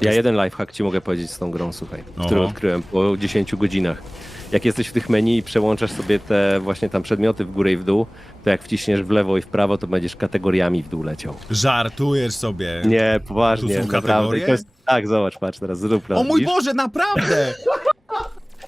Ja jeden lifehack ci mogę powiedzieć z tą grą, słuchaj, który Oho. odkryłem po 10 godzinach. Jak jesteś w tych menu i przełączasz sobie te właśnie tam przedmioty w górę i w dół, to jak wciśniesz w lewo i w prawo, to będziesz kategoriami w dół leciał. Żartujesz sobie. Nie, poważnie, Tu są naprawdę. To jest... Tak, zobacz, patrz teraz, zrób O mój Boże, naprawdę!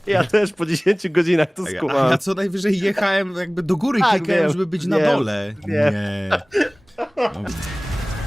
Ja też po 10 godzinach to A ja, skumałem. a ja co najwyżej jechałem jakby do góry, Tak, klikałem, wiem, żeby być na wiem, dole. wiem. Nie.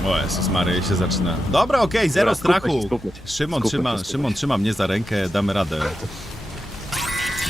O Jezus Mary, się zaczyna. Dobra, okej, zero Dobra, skupmy strachu. się, skupmy się. Szymon Skupmy trzyma, się, Szymon trzyma mnie za rękę, damy radę.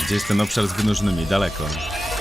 Gdzie jest ten obszar z wynożnymi? Daleko.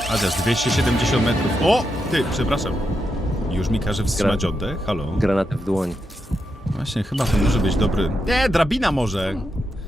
Chociaż 270 metrów. O! Ty, przepraszam. Już mi każe wstrzymać oddech? Halo? Granaty w dłoń. Właśnie, chyba to może być dobry... Nie, drabina może.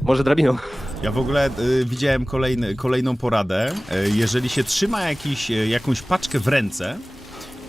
Może drabiną? Ja w ogóle y, widziałem kolejny, kolejną poradę. Y, jeżeli się trzyma jakiś, y, jakąś paczkę w ręce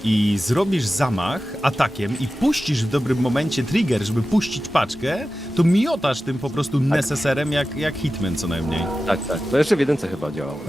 i zrobisz zamach atakiem i puścisz w dobrym momencie trigger, żeby puścić paczkę, to miotasz tym po prostu neseserem jak, jak Hitman co najmniej. Tak, tak. To jeszcze w jedynce chyba działało.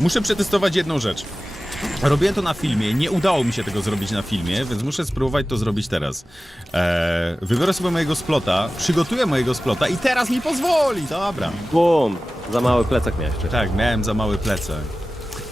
Muszę przetestować jedną rzecz. Robię to na filmie, nie udało mi się tego zrobić na filmie, więc muszę spróbować to zrobić teraz. Eee, wybiorę sobie mojego splota, przygotuję mojego splota i teraz mi pozwoli, dobra. Bum! Za mały plecak miałeś. Tak, miałem za mały plecak.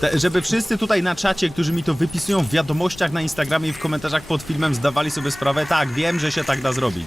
Te, żeby wszyscy tutaj na czacie, którzy mi to wypisują w wiadomościach na Instagramie i w komentarzach pod filmem, zdawali sobie sprawę, tak, wiem, że się tak da zrobić.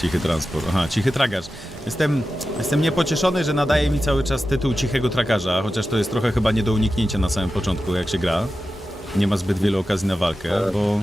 Cichy transport, aha, cichy tragarz. Jestem, jestem niepocieszony, że nadaje mi cały czas tytuł cichego tragarza, chociaż to jest trochę chyba nie do uniknięcia na samym początku, jak się gra. Nie ma zbyt wielu okazji na walkę, bo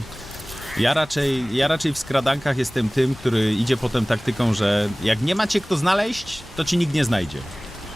ja raczej, ja raczej w skradankach jestem tym, który idzie potem taktyką, że jak nie macie kto znaleźć, to ci nikt nie znajdzie.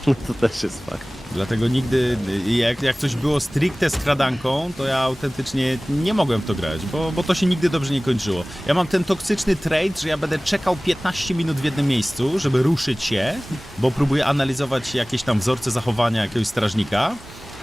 To też jest fakt. Dlatego nigdy, jak, jak coś było stricte skradanką, to ja autentycznie nie mogłem w to grać, bo, bo to się nigdy dobrze nie kończyło. Ja mam ten toksyczny trade, że ja będę czekał 15 minut w jednym miejscu, żeby ruszyć się, bo próbuję analizować jakieś tam wzorce zachowania jakiegoś strażnika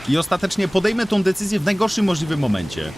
i ostatecznie podejmę tą decyzję w najgorszym możliwym momencie.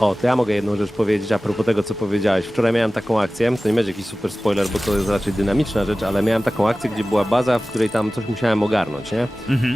O, to ja mogę jedną rzecz powiedzieć a propos tego, co powiedziałeś. Wczoraj miałem taką akcję, to nie będzie jakiś super spoiler, bo to jest raczej dynamiczna rzecz, ale miałem taką akcję, gdzie była baza, w której tam coś musiałem ogarnąć, nie?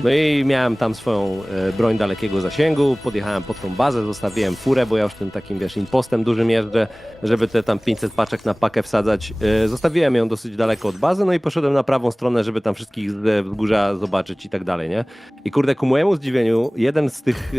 No i miałem tam swoją e, broń dalekiego zasięgu, podjechałem pod tą bazę, zostawiłem furę, bo ja już tym takim, wiesz, impostem dużym jeżdżę, żeby te tam 500 paczek na pakę wsadzać. E, zostawiłem ją dosyć daleko od bazy, no i poszedłem na prawą stronę, żeby tam wszystkich z wzgórza zobaczyć i tak dalej, nie? I kurde, ku mojemu zdziwieniu, jeden z tych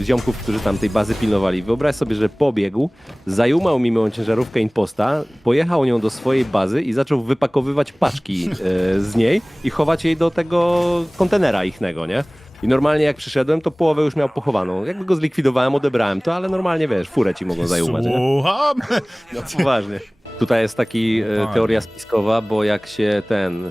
e, ziomków, którzy tam tej bazy pilnowali, wyobraź sobie, że pobiegł, zajumał mi moją ciężarówkę imposta, pojechał nią do swojej bazy i zaczął wypakowywać paczki e, z niej i chować jej do tego kontenera ichnego, nie? I normalnie jak przyszedłem, to połowę już miał pochowaną. Jakby go zlikwidowałem, odebrałem to, ale normalnie, wiesz, furę ci mogą zajumać, nie? Słucham! No poważnie. Tutaj jest taki e, teoria spiskowa, bo jak się ten,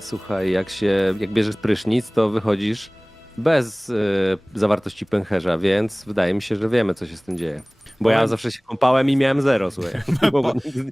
słuchaj, jak się, jak bierzesz prysznic, to wychodzisz bez e, zawartości pęcherza, więc wydaje mi się, że wiemy, co się z tym dzieje. Bo ja zawsze się kąpałem i miałem zero, słuchaj.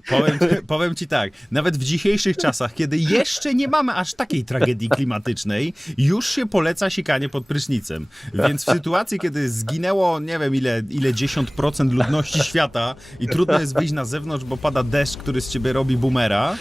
Powiem, powiem ci tak, nawet w dzisiejszych czasach, kiedy jeszcze nie mamy aż takiej tragedii klimatycznej, już się poleca sikanie pod prysznicem. Więc w sytuacji, kiedy zginęło, nie wiem ile, ile 10% ludności świata i trudno jest wyjść na zewnątrz, bo pada deszcz, który z ciebie robi boomera,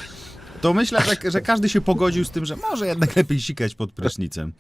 to myślę, że, że każdy się pogodził z tym, że może jednak lepiej sikać pod prysznicem.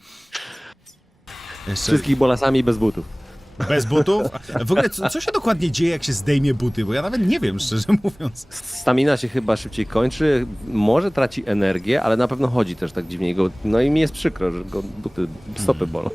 Jeszcze Wszystkich bolasami bez butów. Bez butów? W ogóle, co, co się dokładnie dzieje, jak się zdejmie buty? Bo ja nawet nie wiem, szczerze mówiąc. Stamina się chyba szybciej kończy, może traci energię, ale na pewno chodzi też tak dziwnie. Go, no i mi jest przykro, że go buty, stopy bolą.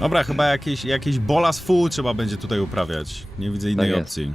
Dobra, chyba jakieś, jakieś bolas full trzeba będzie tutaj uprawiać. Nie widzę innej Tak jest. opcji.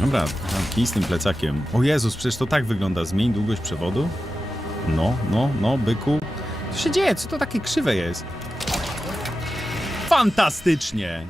Dobra, tam z tym plecakiem. O Jezus, przecież to tak wygląda. Zmień długość przewodu. No, no, no, byku. Co się dzieje? Co to takie krzywe jest? Fantastycznie!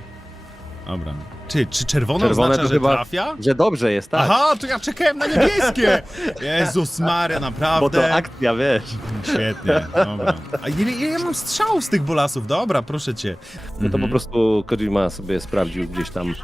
Dobra. Czy, czy czerwone, Czerwone oznacza, to że chyba, trafia? że dobrze jest, tak. Aha, to ja czekałem na niebieskie! Jezus Maria, naprawdę. Bo to akcja, wiesz. Świetnie, dobra. A ile, ile ja mam strzałów z tych bolasów? Dobra, proszę cię. No to po prostu Kojima sobie sprawdził gdzieś tam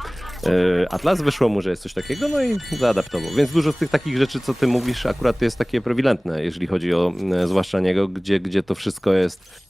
e, Atlas, wyszło mu, że jest coś takiego, no i zaadaptował. Więc dużo z tych takich rzeczy, co ty mówisz, akurat jest takie prowilentne, jeżeli chodzi o e, zwłaszcza niego, gdzie, gdzie to wszystko jest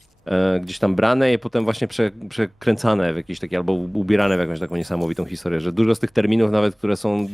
gdzieś tam brane i potem właśnie prze, przekręcane w jakieś takie, albo ubierane w jakąś taką niesamowitą historię, że dużo z tych terminów nawet, które są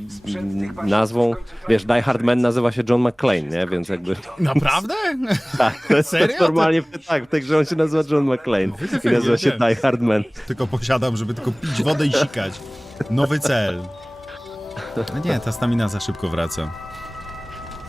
nazwą, wiesz, Die Hard Man nazywa się John McClane, nie? Więc jakby Naprawdę? tak, to jest Serio? normalnie tak, także on się nazywa John McClane i nazywa się. Die Hard Man. Tylko posiadam, żeby tylko pić wodę i sikać. Nowy cel. No nie, ta stamina za szybko wraca.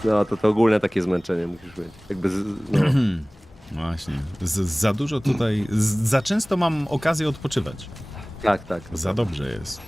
No to, to ogólne takie zmęczenie musisz mieć. Jakby, z, no, Właśnie. Z, za dużo tutaj. Z, za często mam okazję odpoczywać. tak, tak. Za dobrze jest.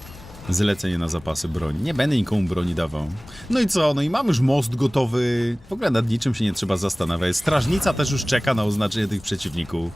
Zlecenie na zapasy broni. Nie będę nikomu broni dawał. No i co? No i mam już most gotowy. W ogóle nad niczym się nie trzeba zastanawiać. Strażnica też już czeka na oznaczenie tych przeciwników.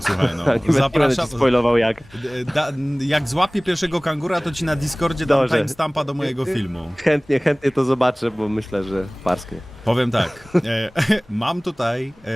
Słuchaj, no. Będę Zapraszam. spoilował jak. E, Da, jak złapię pierwszego kangura, to ci na Discordzie dam Dobrze. timestampa do mojego filmu. Chętnie, chętnie to zobaczę, bo myślę, że parsknie. Powiem tak. E, mam tutaj e,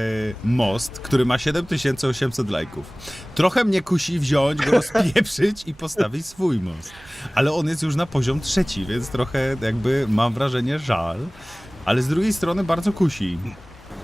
most, który ma 7800 lajków. Trochę mnie kusi wziąć, go rozpieprzyć i postawić swój most. Ale on jest już na poziom trzeci, więc trochę jakby mam wrażenie żal. Ale z drugiej strony bardzo kusi.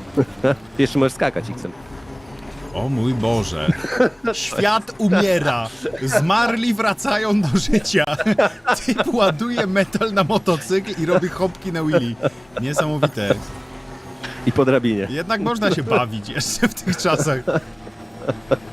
Jeszcze możesz skakać X-em. O mój Boże. Świat umiera. Zmarli wracają do życia. Typ ładuje metal na motocykl i robi hopki na Willy. Niesamowite. I po drabinie. Jednak można się bawić jeszcze w tych czasach.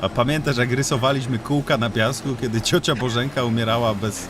A pamiętasz, jak rysowaliśmy kółka na piasku, kiedy ciocia Bożenka umierała bez,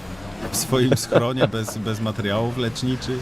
w swoim schronie, bez, bez materiałów leczniczych?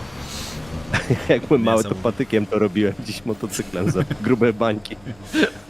Jak byłem mały, to patykiem to robiłem, dziś motocyklem za grube bańki.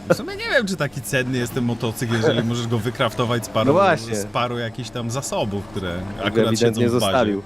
W sumie nie wiem, czy taki cenny jest ten motocykl, jeżeli możesz go wykraftować z paru, No właśnie. z paru jakichś tam zasobów, które akurat siedzą Ewidentnie w bazie. zostawił.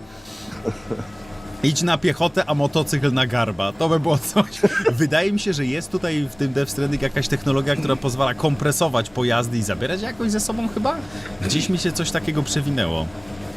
Idź na piechotę, a motocykl na garba. To by było coś. Wydaje mi się, że jest tutaj w tym Death Stranding jakaś technologia, która pozwala kompresować pojazdy i zabierać je jakoś ze sobą chyba? Gdzieś mi się coś takiego przewinęło.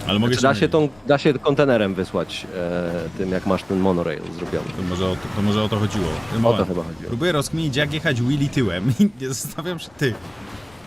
Ale mogę Czy da się, tą, da się kontenerem wysłać e, tym, jak masz ten monorail zrobiony. To może, o to, to może o to chodziło. O to chyba chodziło. Próbuję rozkminić, jak jechać Willy tyłem i nie zastanawiam się, ty.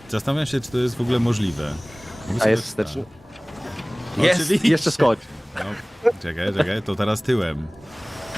Zastanawiam się, czy to jest w ogóle możliwe. A jest wsteczny? No Jest! oczywiście. Jeszcze skocz. No, czekaj, czekaj, to teraz tyłem.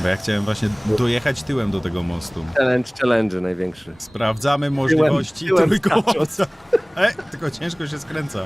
Bo ja chciałem właśnie dojechać tyłem do tego mostu. Challenge, challenge największy. Sprawdzamy możliwości tyłem trójkołowca. E, tylko ciężko się skręca.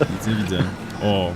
Nic nie widzę. O.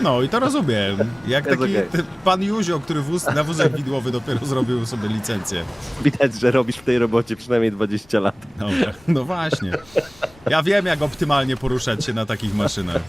No i to rozumiem. Jak Jest taki okej. ten pan Józio, który wóz, na wózek widłowy dopiero zrobił sobie licencję. Widać, że robisz w tej robocie przynajmniej 20 lat. Dobra, no właśnie. Ja wiem, jak optymalnie poruszać się na takich maszynach.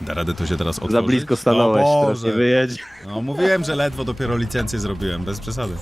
Da radę to się teraz otworzyć? Za blisko stanąłeś, O teraz nie wyjedź. No mówiłem, że ledwo dopiero licencję zrobiłem, bez przesady.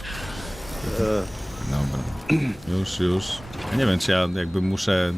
Dobra. Już, już. Nie wiem, czy ja jakby muszę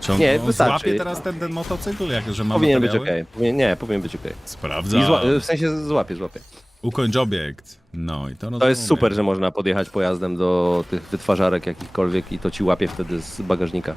Nie, ciągnąć. wystarczy. Złapię teraz ten, ten motocykl, jak, że mam Powinien być materiały? okej. Powinien, nie, powinien być okej. Sprawdzam. I zła- W sensie złapie, złapie. Ukończ obiekt. No i to To jest super, że można podjechać pojazdem do tych wytwarzarek jakichkolwiek i to ci łapie wtedy z bagażnika.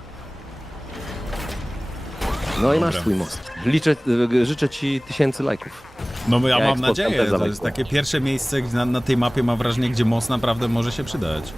No i masz swój most. Liczę, y, życzę ci tysięcy lajków. No ja, Ja jak mam spotkam nadzieję, też to jest takie pierwsze miejsce gdzie na, na tej mapie mam wrażenie, gdzie most naprawdę może się przydać.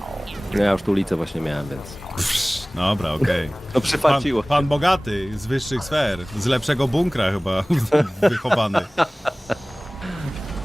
No ja już tu ulicę właśnie miałem, więc... Dobra, okej. No Pan, przyfarciło. pan bogaty, z wyższych sfer, z lepszego bunkra chyba wychowany.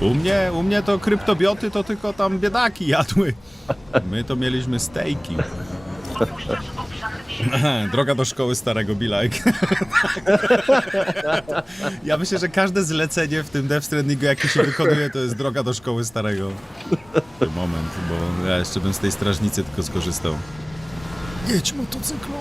U mnie, u mnie to kryptobioty to tylko tam biedaki jadły. My to mieliśmy stejki. Droga do szkoły starego Bilajk. Ja myślę, że każde zlecenie w tym Death Strandingu, jakie się wykonuje, to jest droga do szkoły starego. Moment, bo ja jeszcze bym z tej strażnicy tylko skorzystał. Jedź motocyklo.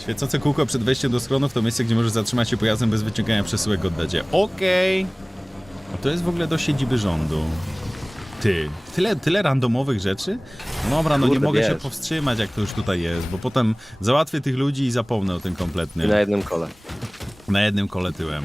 Świecące kółko przed wejściem do schronów to miejsce, gdzie możesz zatrzymać się pojazdem bez wyciągania przesyłek oddacie. Okej. A to jest w ogóle do siedziby rządu. Ty, tyle, tyle randomowych rzeczy? No dobra, no nie Kurde, mogę się wiesz. powstrzymać, jak to już tutaj jest, bo potem załatwię tych ludzi i zapomnę o tym kompletnie. Na jednym kole. Na jednym kole tyłem,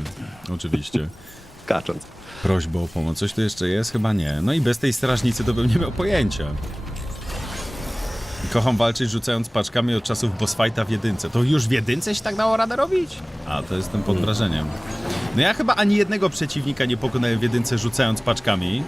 oczywiście. Kacząc. Prośba o pomoc. Coś tu jeszcze jest? Chyba nie. No i bez tej strażnicy to bym nie miał pojęcia. Kocham walczyć rzucając paczkami od czasów boss fighta w jedynce. To już w jedynce się tak dało radę robić? A, to jestem pod wrażeniem. No ja chyba ani jednego przeciwnika nie pokonałem w jedynce rzucając paczkami,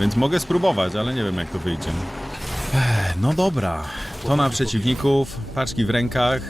więc mogę spróbować, ale nie wiem jak to wyjdzie. Ech, no dobra. To na przeciwników, paczki w rękach,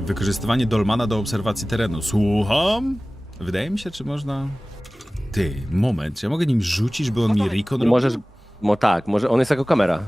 wykorzystywanie dolmana do obserwacji terenu. Słucham? Wydaje mi się, czy można... Ty, moment, ja mogę nim rzucić, by on mi recon I robił? możesz... No tak, może on jest jako kamera.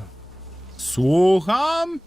Słucham?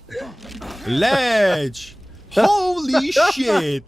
Leć! Holy shit!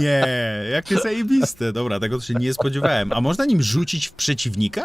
Nie, jakie zajebiste. Dobra, tego się nie spodziewałem. A można nim rzucić w przeciwnika?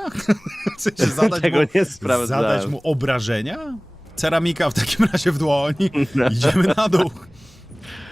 W sensie zadać Tego mu, nie sprawdzałem. zadać mu obrażenia? Ceramika w takim razie w dłoni. Idziemy na dół.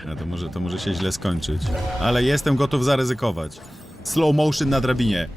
No to może, to może się źle skończyć. Ale jestem gotów zaryzykować. Slow motion na drabinie.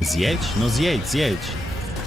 Zjedź? No zjedź, zjedź.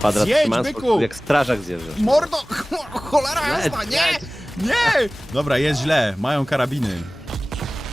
Kwadrat Zjedź, trzymanstwo, byku! jak strażak zjeżdżasz. Mordo! Cholera jasna, nie! Nie! Dobra, jest źle, mają karabiny.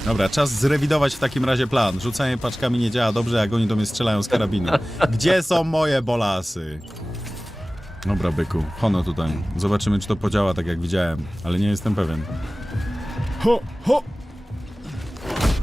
Dobra, czas zrewidować w takim razie plan. Rzucanie paczkami nie działa dobrze, jak oni do mnie strzelają z karabinu. Gdzie są moje bolasy? Dobra, byku, hono tutaj. Zobaczymy, czy to podziała tak, jak widziałem, ale nie jestem pewien. Ho, ho!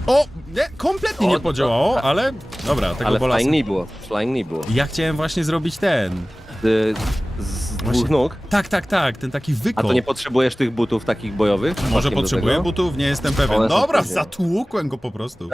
O! Nie, kompletnie nie podziałało, ale... Dobra, tego Ale bolasa... flying nie było. Flying nie było. Ja chciałem właśnie zrobić ten. Ty, z dwóch nóg. Tak, tak, tak, ten taki A wykop. to nie potrzebujesz tych butów takich bojowych? Może Przypadkiem do potrzebuję tego? butów? Nie jestem pewien. One są Dobra, później. zatłukłem go po prostu.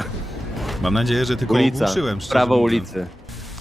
Mam nadzieję, że tylko Ulica, ogłuszyłem. szczerze prawo mówiąc. ulicy.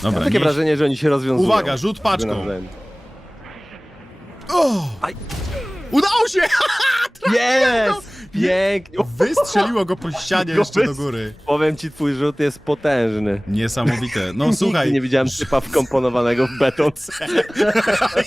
Dobra, Mam takie nie... wrażenie, że oni się rozwiązują. Uwaga, rzut paczką. Nawzajem. O! Aj. Udało się! Jest! Pięknie! Wystrzeliło go po ścianie Go jeszcze do góry. Powiem ci, twój rzut jest potężny. Niesamowite. No słuchaj, Nigdy nie widziałem typa wkomponowanego w beton.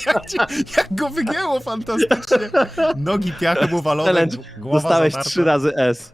jak, ci- jak go wygięło fantastycznie. Nogi piachem uwalone, Challenge. głowa Dostałeś trzy razy S.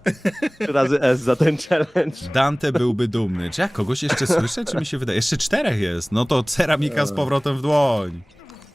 Trzy razy S za ten challenge. Dante byłby dumny. Czy ja kogoś jeszcze słyszę, czy mi się wydaje? Jeszcze czterech jest. No to ceramika z powrotem w dłoń.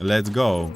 Let's go.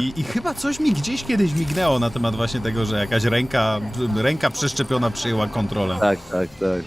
I, I chyba coś mi gdzieś kiedyś mignęło na temat właśnie tego, że jakaś ręka, ręka przeszczepiona przyjęła kontrolę. Tak, tak, tak,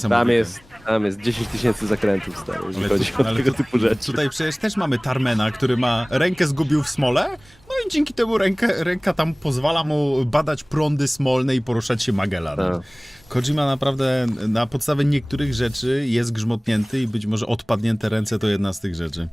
tak. Tam jest, tam jest 10 tysięcy zakrętów, stary, jeżeli Ale chodzi tu- o tego typu rzeczy. Tutaj przecież też mamy Tarmena, który ma rękę zgubił w smole, no i dzięki temu rękę, ręka tam pozwala mu badać prądy smolne i poruszać się Magellanem. Tak. Kojima naprawdę na podstawie niektórych rzeczy jest grzmotnięty i być może odpadnięte ręce to jedna z tych rzeczy.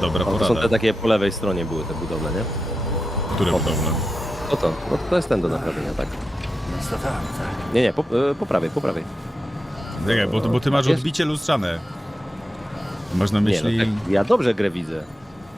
Dobra O, to są te takie po lewej stronie były te budowle, nie? Które budowle? No to, no to, to jest ten do naprawienia, tak. Nie, nie, po, e, po prawej, po prawej. Czekaj, bo, bo ty masz Jest- odbicie lustrzane. Masz na Nie, myśli... no tak, ja dobrze grę widzę.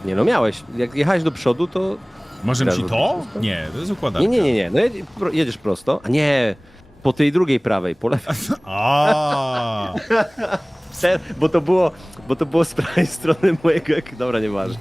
Nie no, miałeś. Jak jechałeś do przodu, to... Może ci to? Nie, to jest układanka. Nie, nie, nie, nie. No jedzie- pro- jedziesz prosto, a nie, po tej drugiej prawej, po lewej. A, Ser- Bo to było, bo to było z prawej strony mojego... ek- Dobra, nieważne.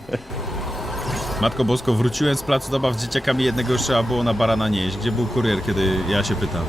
Matko Bosko, wróciłem z placu zabaw z dzieciakami, jednego już trzeba było na barana nieść. Gdzie był kurier, kiedy ja się pytam?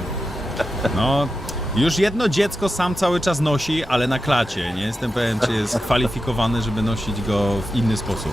No, już jedno dziecko sam cały czas nosi, ale na klacie. Nie jestem pewien, czy jest kwalifikowany, żeby nosić go w inny sposób.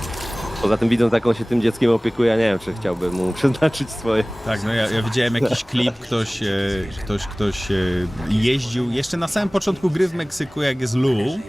Poza tym widząc, jak on się tym dzieckiem opiekuje, ja nie wiem, czy chciałbym mu przeznaczyć swoje... Tak, no ja, ja widziałem jakiś klip, ktoś, e, ktoś, ktoś e, jeździł, jeszcze na samym początku gry w Meksyku, jak jest Lu,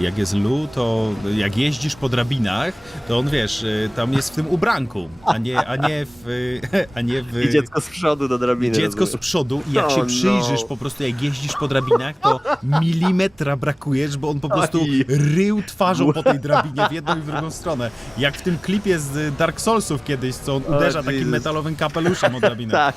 jak jest Lu, to jak jeździsz po drabinach, to on, wiesz, e, tam jest w tym ubranku, a nie, a nie w... A nie w I dziecko z przodu do drabiny. dziecko z rozumiem. przodu i jak Oh się no. przyjrzysz po prostu, jak jeździsz po drabinach, to milimetra brakujesz, bo on po prostu Aj. rył twarzą po tej drabinie w jedną i w drugą stronę. Jak w tym klipie z Dark Soulsów kiedyś, co on uderza takim Jesus. metalowym kapeluszem o drabinę. Tak,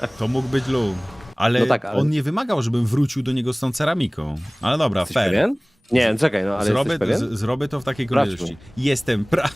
tak. To mógł być Lu. Ale, No tak, ale- on nie wymagał, żebym wrócił do niego z tą ceramiką. Ale dobra, Jesteś fair. pewien? Nie, czekaj, no ale Zrobię, jesteś pewien? z, zrobię to w takiej Sprawdźmy. kolejności. Jestem pra...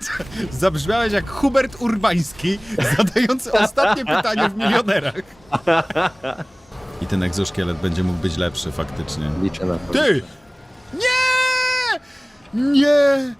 Zabrzmiałeś jak Hubert Urbański, zadający ostatnie pytanie w milionerach. I ten egzoszkielet będzie mógł być lepszy faktycznie. Liczę na to. Ty! Nie! Nie!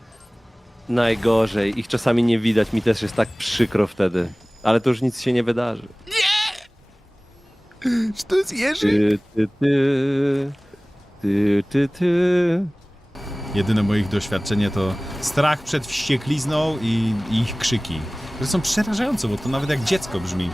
Najgorzej. Ich czasami nie widać, mi też jest tak przykro wtedy. Ale to już nic się nie wydarzy. Czy to jest Jerzy? Ty, ty, ty. Ty, ty, ty. Jedyne moich doświadczenie to strach przed wścieklizną i, i ich krzyki. Które są przerażające, bo to nawet jak dziecko brzmi.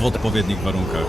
W odpowiednich warunkach.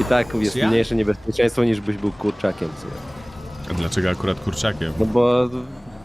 I tak jest ja? mniejsze niebezpieczeństwo niż byś był kurczakiem. co? A dlaczego akurat kurczakiem? No bo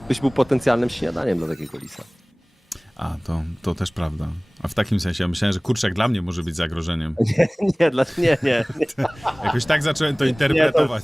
byś był potencjalnym śniadaniem dla takiego lisa. A, to, to też prawda. A w takim sensie, ja myślałem, że kurczak dla mnie może być zagrożeniem. Nie, dla, nie, nie. nie. Jakoś tak zacząłem to interpretować.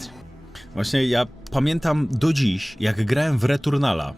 Właśnie ja pamiętam do dziś, jak grałem w Returnala,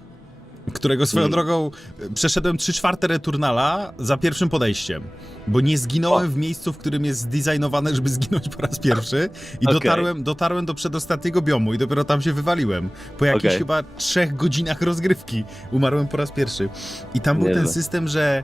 którego swoją Mm. drogą e, przeszedłem 3 czwarte Returnala za pierwszym podejściem, bo nie zginąłem O. w miejscu, w którym jest zdesignowane, żeby zginąć po raz pierwszy i Okej. dotarłem, dotarłem do przedostatniego biomu i dopiero tam się wywaliłem. Po jakichś Okej. chyba trzech godzinach rozgrywki umarłem po raz pierwszy. I tam był ten system, że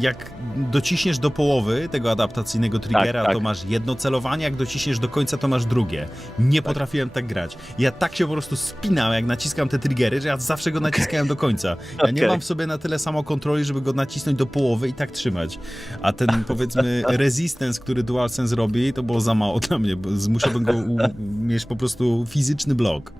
jak dociśniesz do połowy tego adaptacyjnego triggera, tak. to masz jedno celowanie, jak dociśniesz do końca, to masz drugie. Nie potrafiłem tak grać. Ja tak się po prostu spinałem, jak naciskam te triggery, że ja zawsze go naciskałem do końca. Ja nie Okej. mam w sobie na tyle samokontroli, żeby go nacisnąć do połowy i tak trzymać. A ten, powiedzmy, resistance, który DualSense robi, to było za mało dla mnie, bo musiałbym go mieć po prostu fizyczny blok.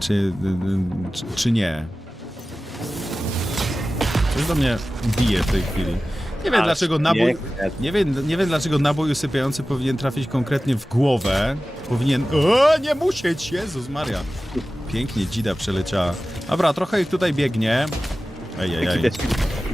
Czy, y, y, czy, czy nie? Coś do mnie bije w tej chwili. Nie wiem, Aż dlaczego nabój... nie, wiem, nie wiem dlaczego nabój usypiający powinien trafić konkretnie w głowę. Powinien... O, nie musieć! Jezus Maria. Pięknie dzida przeleciała. Dobra, trochę ich tutaj biegnie. Ej, ej, ej.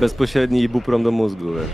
Bezpośredni ibuprom do mózgu, wiesz.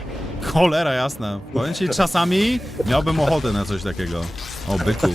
Cholera jasna. Powiem ci, czasami miałbym ochotę na coś takiego. O, byku.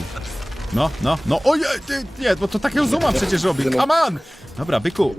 No, no, no. Ojej, ty, nie, bo to takiego zooma przecież robi. Come on! Dobra, byku.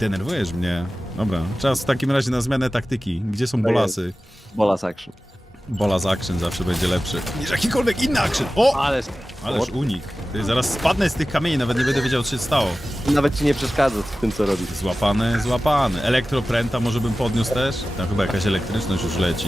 Denerwujesz mnie. Dobra, czas w takim razie na zmianę taktyki. Gdzie są bolasy? Bolas action. Bolas action zawsze będzie lepszy niż jakikolwiek inny action. O! Ale Ależ unik. Ty, zaraz spadnę z tych kamieni, nawet nie będę wiedział, co się stało. nawet ci nie przeszkadza w tym, co robi. Złapany, złapany. Elektropręta może bym podniósł też? Tam chyba jakaś elektryczność już leci.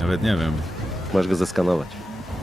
Nawet nie wiem. Masz go zeskanować.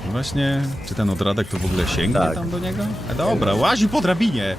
No Właśnie, czy ten odradek to w ogóle sięgnie Tak. tam do niego? A dobra, łazi po drabinie.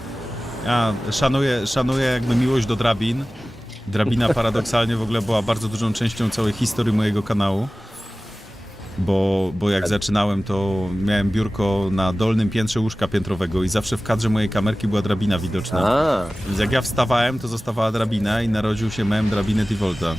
Ja szanuję, szanuję jakby miłość do drabin. Drabina paradoksalnie w ogóle była bardzo dużą częścią całej historii mojego kanału. Bo, bo jak zaczynałem, to miałem biurko na dolnym piętrze łóżka piętrowego i zawsze w kadrze mojej kamerki była drabina widoczna. A, Więc jak ja wstawałem, to zostawała drabina i narodził się mem drabiny Tivolta.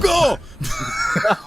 Go!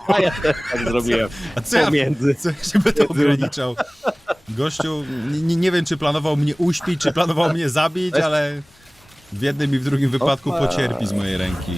a ja też tak zrobiłem. A co ja, Pomiędzy. co ja się będę ograniczał? Gościu, nie, nie wiem, czy planował mnie uśpić, czy planował mnie zabić, ale w jednym i w drugim wypadku pocierpi z mojej ręki.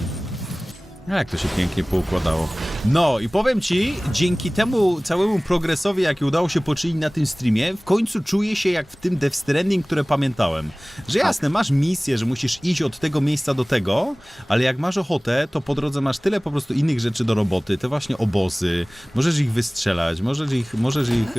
A jak to się pięknie poukładało. No i powiem ci, dzięki temu całemu progresowi, jaki udało się poczynić na tym streamie, w końcu czuję się jak w tym Death Stranding, które pamiętałem. Że jasne, masz misję, że musisz iść od tego miejsca do tego, ale jak masz ochotę, to po drodze masz tyle po prostu innych rzeczy do roboty, te właśnie obozy, możesz ich wystrzelać, możesz ich, możesz ich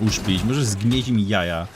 uśpić, możesz zgnieść im jaja,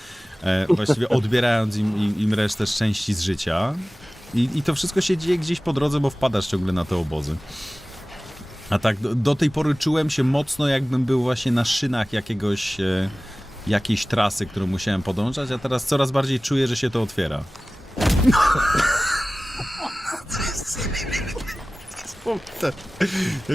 e, właściwie odbierając im, im, im resztę szczęści z życia. I, I to wszystko się dzieje gdzieś po drodze, bo wpadasz ciągle na te obozy. A tak, do, do tej pory czułem się mocno, jakbym był właśnie na szynach jakiegoś, e, jakiejś trasy, którą musiałem podążać, a teraz coraz bardziej czuję, że się to otwiera.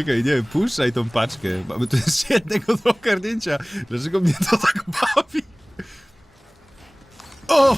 Okej, nie, puszczaj tą paczkę. Mamy tu jeszcze jednego do ogarnięcia. Dlaczego mnie to tak bawi? O!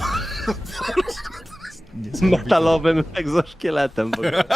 Metalowym egzoszkieletem. ogóle.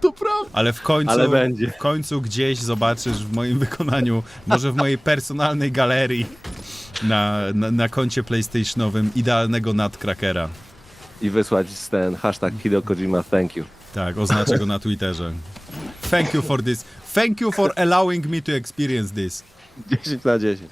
To prawda. Ale w końcu, Ale będzie. w końcu gdzieś zobaczysz w moim wykonaniu, może w mojej personalnej galerii na, na, na koncie PlayStationowym idealnego Nutcrackera. I wysłać ten hashtag Hideo Kojima thank you. Tak, oznaczę go na Twitterze. Thank you for this. Thank you for allowing me to experience this. 10 na 10.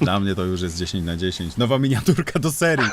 Dla mnie to już jest 10 na 10. Nowa miniaturka do serii.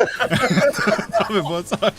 to by było coś.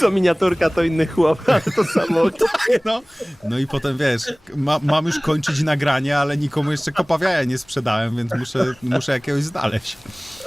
Co miniaturka to inny chłop, ale to samo. No, no i potem wiesz, ma, mam już kończyć nagranie, ale nikomu jeszcze kopawiaja nie sprzedałem, więc muszę, muszę jakiegoś znaleźć.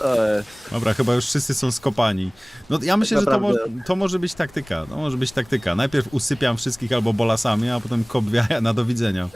E, Dobra, chyba już wszyscy są skopani. No ja myślę, że to, mo to może być taktyka. To może być taktyka. Najpierw usypiam wszystkich albo bolasami, a potem kop jaja na do widzenia.